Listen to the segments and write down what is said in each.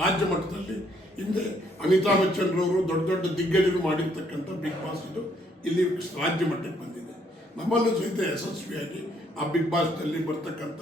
ರಾಜ್ಯ ಮಟ್ಟದಲ್ಲಿ ಹಿಂದೆ ಅಮಿತಾಬ್ ಬಚ್ಚನ್ ರವರು ದೊಡ್ಡ ದೊಡ್ಡ ದಿಗ್ಗಜರು ಮಾಡಿರ್ತಕ್ಕಂಥ ಬಿಗ್ ಬಾಸ್ ಇದು. ಇಲ್ಲಿ ರಾಜ್ಯ ಮಟ್ಟಕ್ಕೆ ಬಂದಿದೆ. ನಮ್ಮಲ್ಲೂ ಸಹಿತ ಯಶಸ್ವಿಯಾಗಿ ಆ ಬಿಗ್ ಬಾಸ್ನಲ್ಲಿ ಬರ್ತಕ್ಕಂಥ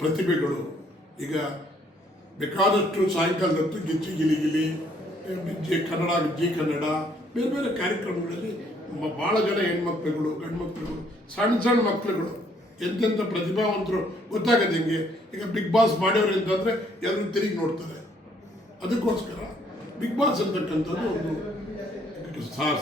ಪ್ರತಿಭೆಗಳು. ಈಗ ಬೇಕಾದಷ್ಟು ಸಾಯಂಕಾಲದತ್ತು ಗಿಚ್ಚಿ ಗಿಲಿ ಗಿಲಿ, ಜಿ ಕನ್ನಡ ಜಿ ಕನ್ನಡ, ಬೇರೆ ಬೇರೆ ಕಾರ್ಯಕ್ರಮಗಳಲ್ಲಿ ಭಾಳ ಜನ ಹೆಣ್ಮಕ್ಳುಗಳು, ಗಂಡ್ಮಕ್ಳುಗಳು, ಸಣ್ಣ ಸಣ್ಣ ಮಕ್ಕಳುಗಳು ಎಂತೆಂಥ ಪ್ರತಿಭಾವಂತರು ಗೊತ್ತಾಗತ್ತೆ ಹಿಂಗೆ ಈಗ ಬಿಗ್ ಬಾಸ್ ಮಾಡೋರು ಅಂತಂದರೆ ಎಲ್ಲರೂ ತಿರುಗಿ ನೋಡ್ತಾರೆ. ಅದಕ್ಕೋಸ್ಕರ ಬಿಗ್ ಬಾಸ್ ಅಂತಕ್ಕಂಥದ್ದು ಒಂದು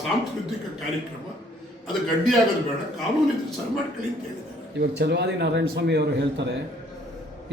ಸಾಂಸ್ಕೃತಿಕ ಕಾರ್ಯಕ್ರಮ. ಅದು ಗಡ್ಡಿ ಬೇಡ, ಕಾನೂನು ಇದ್ರೆ ಸರಿ ಮಾಡ್ಕೊಳ್ಳಿ ಅಂತ ಹೇಳಿದ್ದಾರೆ. ಇವಾಗ ಚಲುವಾದಿ ನಾರಾಯಣ ಸ್ವಾಮಿ ಅವರು ಹೇಳ್ತಾರೆ,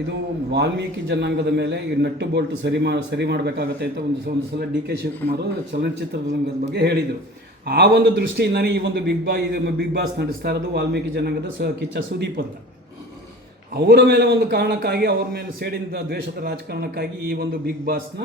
ಇದು ವಾಲ್ಮೀಕಿ ಜನಾಂಗದ ಮೇಲೆ ಈ ನಟ್ಟು ಬೋಲ್ಟ್ ಸರಿ ಮಾಡಿ ಸರಿ ಮಾಡಬೇಕಾಗತ್ತೆ ಅಂತ ಒಂದು ಒಂದು ಸಲ ಡಿ ಕೆ ಶಿವಕುಮಾರ್ ಚಲನಚಿತ್ರರಂಗದ ಬಗ್ಗೆ ಹೇಳಿದರು. ಆ ಒಂದು ದೃಷ್ಟಿಯಿಂದನೇ ಈ ಒಂದು ಬಿಗ್ ಬಾ ಇದು ಬಿಗ್ ಬಾಸ್ ನಡೆಸ್ತಾ ಇರೋದು ವಾಲ್ಮೀಕಿ ಜನಾಂಗದ ಸ, ಕಿಚ್ಚ ಸುದೀಪ್ ಅಂತ. ಅವರ ಮೇಲೆ ಒಂದು ಕಾರಣಕ್ಕಾಗಿ, ಅವ್ರ ಮೇಲೆ ಸೇಡಿನ ದ್ವೇಷದ ರಾಜಕಾರಣಕ್ಕಾಗಿ ಈ ಒಂದು ಬಿಗ್ ಬಾಸ್ನ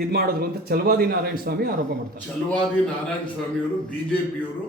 ಇದು ಮಾಡಿದ್ರು ಅಂತ ಚಲವಾದಿ ನಾರಾಯಣ ಸ್ವಾಮಿ ಆರೋಪ ಮಾಡ್ತಾರೆ. ಚಲವಾದಿ ನಾರಾಯಣ ಸ್ವಾಮಿಯವರು ಬಿ ಜೆ ಪಿಯವರು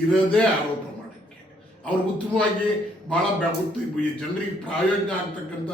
ಇರದೇ ಆರೋಪ ಮಾಡಕ್ಕೆ ಅವ್ರು ಉತ್ತಮವಾಗಿ ಭಾಳ ಜನರಿಗೆ ಪ್ರಾಯೋಜನ ಆಗ್ತಕ್ಕಂಥ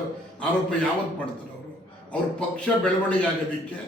ಆರೋಪ ಯಾವತ್ತು ಮಾಡ್ತಾರೆ ಅವರು? ಅವ್ರ ಪಕ್ಷ ಬೆಳವಣಿಗೆ ಆಗೋದಕ್ಕೆ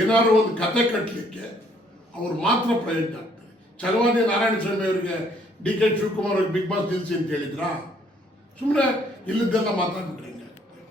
ಏನಾದ್ರು ಒಂದು ಕತೆ ಕಟ್ಟಲಿಕ್ಕೆ ಅವ್ರು ಮಾತ್ರ ಪ್ರಯೋಜನ ಆಗ್ತಾರೆ. ಚಲವಾದಿ ನಾರಾಯಣ ಸ್ವಾಮಿ ಅವರಿಗೆ ಡಿ ಕೆ ಶಿವಕುಮಾರ್ ಅವ್ರಿಗೆ ಬಿಗ್ ಬಾಸ್ ನಿಲ್ಲಿಸಿ ಅಂತ ಹೇಳಿದ್ರಾ? ಸುಮ್ಮನೆ ಇಲ್ಲಿದ್ದೆಲ್ಲ ಮಾತಾಡ್ಬಿಟ್ರಿ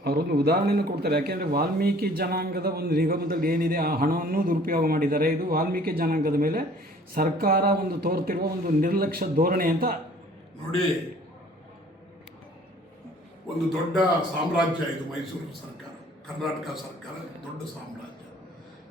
ಅವರೊಂದು ಉದಾಹರಣೆಯನ್ನು ಕೊಡ್ತಾರೆ. ಯಾಕೆಂದರೆ ವಾಲ್ಮೀಕಿ ಜನಾಂಗದ ಒಂದು ನಿಗಮದಲ್ಲಿ ಏನಿದೆ ಆ ಹಣವನ್ನು ದುರುಪಯೋಗ ಮಾಡಿದ್ದಾರೆ. ಇದು ವಾಲ್ಮೀಕಿ ಜನಾಂಗದ ಮೇಲೆ ಸರ್ಕಾರ ಒಂದು ತೋರ್ತಿರುವ ಒಂದು ನಿರ್ಲಕ್ಷ್ಯ ಧೋರಣೆ ಅಂತ ನೋಡಿ ಒಂದು ದೊಡ್ಡ ಸಾಮ್ರಾಜ್ಯ ಇದು ಮೈಸೂರು ಸರ್ಕಾರ ಕರ್ನಾಟಕ ಸರ್ಕಾರ ದೊಡ್ಡ ಸಾಮ್ರಾಜ್ಯ.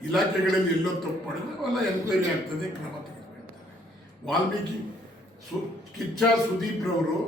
ಇಲಾಖೆಗಳಲ್ಲಿ ಎಲ್ಲೋ ತಪ್ಪು ಮಾಡಿದ್ರೆ ಅವೆಲ್ಲ ಎನ್ಕ್ವೈರಿ ಆಗ್ತದೆ ಕ್ರಮ ತೆಗೆದುಕೊಳ್ತಾರೆ. ವಾಲ್ಮೀಕಿ ಸು ಕಿಚ್ಚ ಸುದೀಪ್ರವರು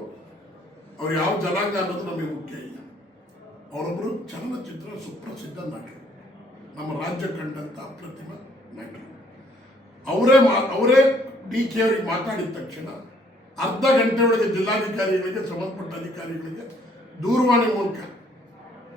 ಅವ್ರು ಯಾವ ಜನಾಂಗ ಅನ್ನೋದು ನಮಗೆ ಮುಖ್ಯ ಇಲ್ಲ. ಅವರೊಬ್ಬರು ಚಲನಚಿತ್ರ ಸುಪ್ರಸಿದ್ಧ ನಟರು ನಮ್ಮ ರಾಜ್ಯ ಕಂಡಂಥ ಅಪ್ರತಿಮ ನಟರು ಅವರೇ ಮಾ, ಅವರೇ ಡಿ ಕೆ ಅವರಿಗೆ ಮಾತಾಡಿದ ತಕ್ಷಣ ಅರ್ಧ ಗಂಟೆ ಒಳಗೆ ಜಿಲ್ಲಾಧಿಕಾರಿಗಳಿಗೆ, ಸಂಬಂಧಪಟ್ಟ ಅಧಿಕಾರಿಗಳಿಗೆ ದೂರವಾಣಿ ಮೂಲಕ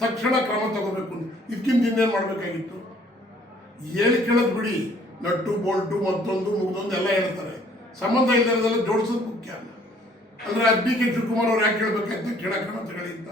ತಕ್ಷಣ ಕ್ರಮ ತಗೋಬೇಕು ಇದಕ್ಕಿಂತ ಇನ್ನೇನು ಮಾಡಬೇಕಾಗಿತ್ತು? ಕೇಳೋದು ಬಿಡಿ. ನಟ್ಟು, ಬೋಲ್ಟು, ಮತ್ತೊಂದು, ಮುಗ್ದೊಂದು ಎಲ್ಲ ಹೇಳ್ತಾರೆ. ಸಂಬಂಧ ಇಲ್ಲದೆಲ್ಲ ಜೋಡಿಸೋದು ಮುಖ್ಯ ಅಂದ್ರೆ ಬಿ ಕೆ ಶಿವಕುಮಾರ್ ಅವ್ರು ಯಾಕೆ ಹೇಳ್ಬೇಕಂತ ಕೇಳಕ್ಕೆ ಅಂತ.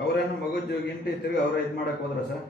ಅವರನ್ನು ಮಗೋದ್ಯೋಗಿ ಅಂತ ತಿರುಗಿ ಅವ್ರ ಇದು ಮಾಡಕ್ ಹೋದ್ರ ಸರ್?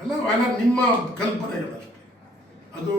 ಎಲ್ಲ ಅವೆಲ್ಲ ನಿಮ್ಮ ಕಲ್ಪನೆಗಳಷ್ಟೇ ಅದು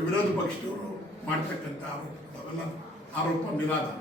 ವಿರೋಧ ಪಕ್ಷದವರು ಮಾಡ್ತಕ್ಕಂಥ ಆರೋಪ ಅವೆಲ್ಲ ಆರೋಪ ನಿರಾಧಾರ.